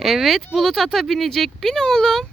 Evet Bulut ata binecek. Bin oğlum.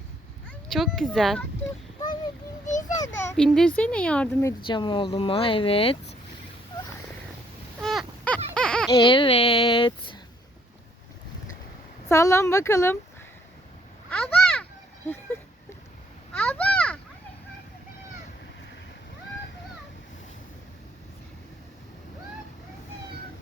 Çok güzel. Bindirsene. Bindirsene yardım edeceğim oğluma. Evet. Evet. Sallan bakalım. Aba. Aba.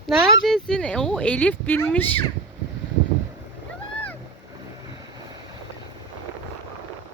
Neredesin? O Elif binmiş.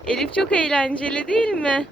Elif çok eğlenceli değil mi?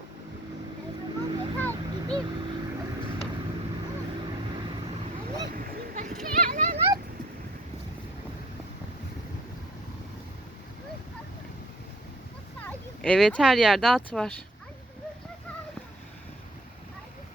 Evet her yerde at var.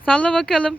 Salla bakalım.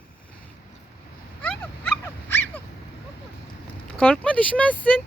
Korkma düşmezsin.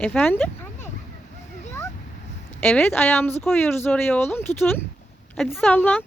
Efendim? Evet ayağımızı koyuyoruz oraya oğlum. Tutun. Hadi sallan.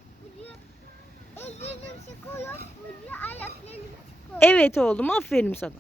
Evet oğlum aferin sana.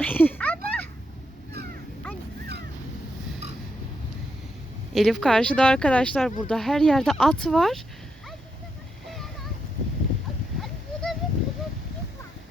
Elif karşıda arkadaşlar burada her yerde at var.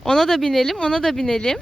Ona da binelim ona da binelim.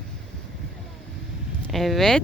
Evet.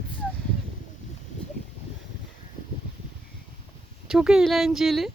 Çok eğlenceli.